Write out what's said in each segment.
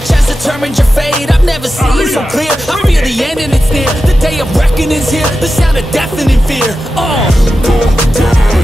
Which has determined your fate. I've never seen so clear. I feel the end and it's near The day of reckoning's here. The sound of deafening fear. Uh.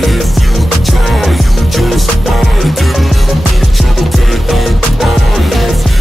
If you try, you just might get a little bit of trouble, baby. I have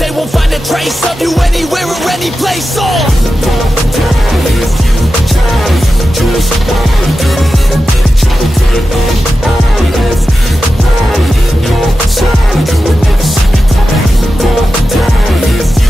They won't find a trace of you Anywhere or any place Oh If you try, you just might get a bit of trouble, baby. I have you right in your side. You will never see me down. If you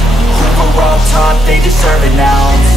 Who were all taught they deserve an ounce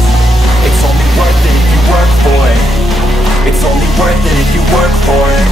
It's only worth it if you work for it. It's only worth it if you work for it.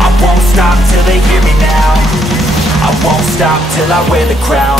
I won't stop till they hear me now. I won't stop till I wear the crown